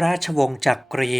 ราชวงศ์จักรี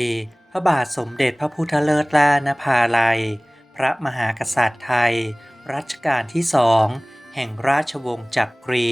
พระบาทสมเด็จพระพุทธเลิศล่านภาลัย พระมหากษัตริย์ไทย รัชกาลที่สองแห่งราชวงศ์จักรี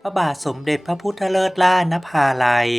พระบาทสมเด็จพระพุทธเลิศล่านภาลัย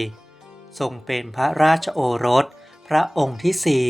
ทรงเป็นพระราชโอรส พระองค์ที่สี่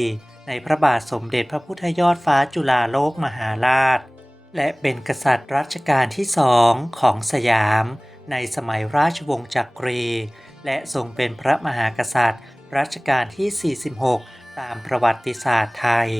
ในพระบาทสมเด็จพระพุทธยอดฟ้าจุฬาโลกมหาราช และเป็นกษัตริย์รัชกาลที่สองของสยาม ในสมัยราชวงศ์จักรี และทรงเป็นพระมหากษัตริย์ รัชกาลที่ 46 ตามประวัติศาสตร์ไทย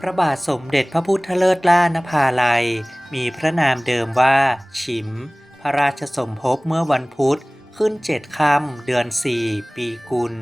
พระบาทสมเด็จพระพุทธเลิศล่านภาลัย มีพระนามเดิมว่า ฉิม พระราชสมภพเมื่อวันพุธขึ้นเจ็ดค่ำเดือน 4 ปีกุล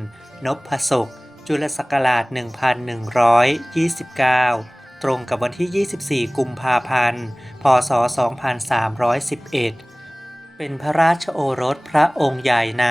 นพศก จุลศักราช 1129 ตรงกับวันที่ 24 กุมภาพันธ์ พศ 2311 เป็นพระราชโอรสพระองค์ใหญ่ใน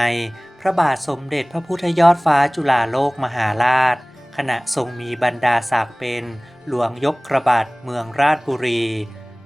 พระบาทสมเด็จพระพุทธยอดฟ้าจุฬาโลกมหาราช ขณะทรงมีบรรดาศักดิ์เป็น หลวงยกกระบาดเมืองราชบุรี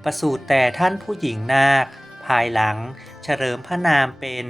ประสูติแต่ท่านผู้หญิงนาค ภายหลังเฉลิมพระนามเป็น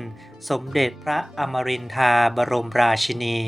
สมเด็จพระอมรินทราบรมราชินี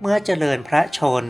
เมื่อเจริญพระชน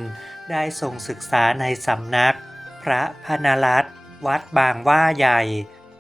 ได้ทรงศึกษาในสำนัก พระพนรัตวัดบางว่าใหญ่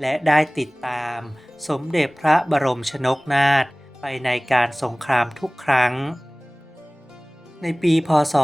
และได้ติดตาม สมเด็จพระบรมชนกนาถไปในการสงครามทุกครั้ง ในปีพศ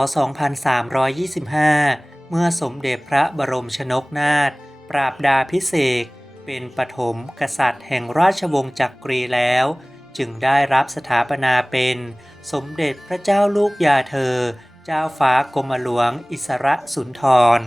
2325 เมื่อสมเด็จพระบรมชนกนาถปราบดาพิเศษเป็นปฐมกษัตริย์แห่งราชวงศ์จักรีแล้ว จึงได้รับสถาปนาเป็นสมเด็จพระเจ้าลูกยาเธอ เจ้าฟ้ากรมหลวงอิสระสุนทร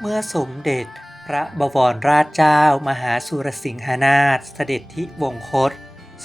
เมื่อสมเด็จ พระบวรราชเจ้า มหาสุรสิงหานาถเสด็จที่วงคต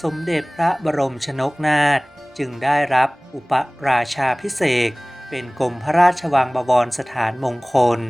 สมเด็จพระบรมชนกนาถจึงได้รับอุปราชาพิเศษเป็นกรมพระราชวังบวรสถานมงคล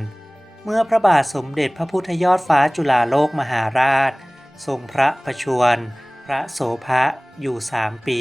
เมื่อพระบาทสมเด็จพระพุทธยอดฟ้าจุฬาโลกมหาราช ทรงพระประชวร พระโสภะอยู่สามปี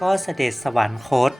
ก็เสด็จสวรรคต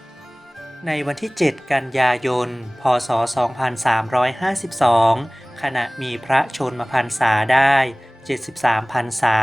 ในวันที่ 7 กันยายน พศ 2352 ขณะมีพระชนมพรรษาได้ 73 พรรษา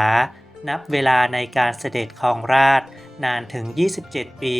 นับเวลาในการเสด็จของราชนานถึง 27 ปี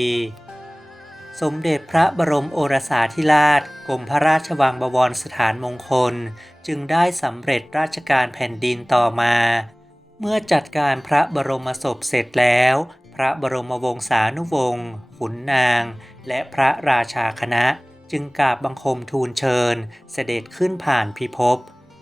สมเด็จพระบรมโอรสาธิราชกรมพระราชวังบวรสถานมงคล จึงได้สำเร็จราชการแผ่นดินต่อมา เมื่อจัดการพระบรมศพเสร็จแล้ว พระบรมวงศานุวงศ์ขุนนาง และพระราชาคณะ จึงกราบบังคมทูลเชิญ เสด็จขึ้นผ่านพิภพ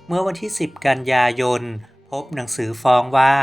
เมื่อวันที่ 10 กันยายน พบหนังสือฟ้องว่า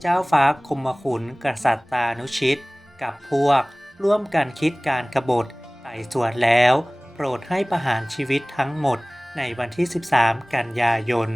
เจ้าฟ้าคมขุนกษัตริย์ตานุชิต กับพวกร่วมกันคิดการกบฏไต่สวนแล้ว โปรดให้ประหารชีวิตทั้งหมดในวันที่ 13 กันยายน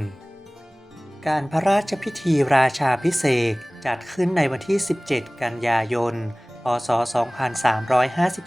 การพระราชพิธีราชาพิเศษ จัดขึ้นในวันที่ 17 กันยายน พศ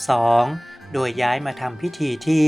2352 โดยย้ายมาทำพิธีที่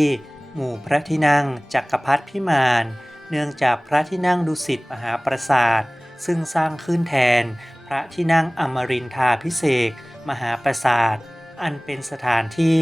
หมู่พระที่นั่งจักรพรรดิพิมาน เนื่องจากพระที่นั่งดุสิตมหาปราสาท ซึ่งสร้างขึ้นแทน พระที่นั่งอมรินทราพิเศษมหาปราสาท อันเป็นสถานที่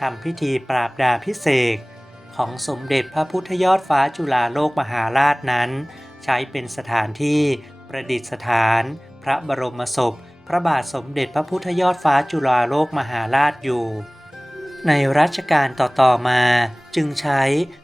ทำพิธีปราบดาพิเศษของสมเด็จพระพุทธยอดฟ้าจุฬาโลกมหาราชนั้น ใช้เป็นสถานที่ประดิษฐาน พระบรมศพ พระบาทสมเด็จพระพุทธยอดฟ้าจุฬาโลกมหาราชอยู่ ในรัชกาลต่อๆมาจึงใช้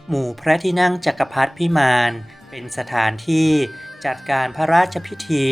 หมู่พระที่นั่งจักรพรรดิพิมานเป็นสถานที่จัดการพระราชพิธี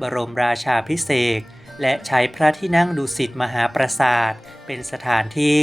บรมราชาพิเศษและใช้พระที่นั่งดุสิตมหาปราสาท เป็นสถานที่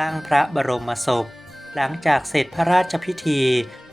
ตั้งพระบรมศพ หลังจากเสร็จพระราชพิธี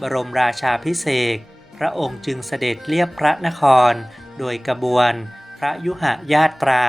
บรมราชาพิเศษพระองค์จึงเสด็จเลียบพระนคร โดยกระบวนพระยุหญาตรา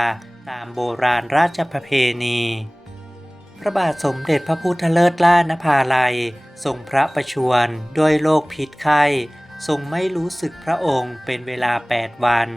ตามโบราณราชประเพณี พระบาทสมเด็จพระพุทธเลิศล่านภาลัย ทรงพระประชวรด้วยโรคพิษไข้ ทรงไม่รู้สึกพระองค์เป็นเวลา 8 วัน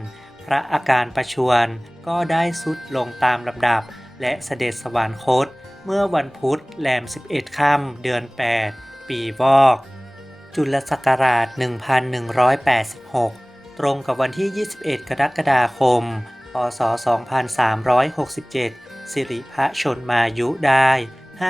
พระอาการประชวรก็ได้สุดลงตามลำดับ และเสด็จสวรรคต เมื่อวันพุธแรม11 ค่ำเดือน 8 ปีวอก จุลศักราช 1186 ตรงกับวันที่ 21 กรกฎาคม พศ 2367 สิริพระชนมายุได้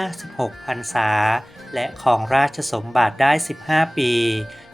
56พรรษา และของราชสมบัติได้ 15 ปี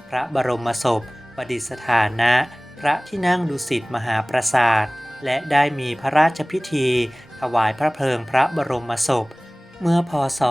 พระบรมศพประดิษฐานะ พระที่นั่งดุสิตมหาปราสาท และได้มีพระราชพิธี ถวายพระเพลิงพระบรมศพ เมื่อพศ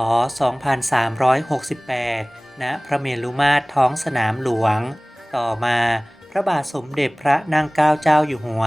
2368 ณ พระเมรุมาตรท้องสนามหลวง ต่อมา ระบาทสมเด็จพระนางเกล้าเจ้าอยู่หัว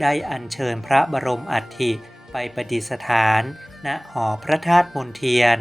ได้อัญเชิญพระบรมอัฐิไปประดิษฐาน ณหอพระธาตุมนเทียน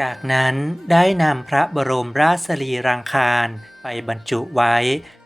จากนั้นได้นำพระบรมราชสรีรังคารไปบรรจุไว้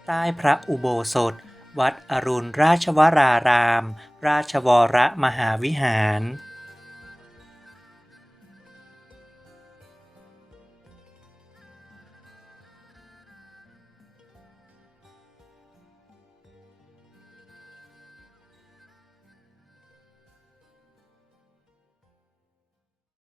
ใต้พระอุโบสถ วัดอรุณราชวราราม ราชวรมหาวิหาร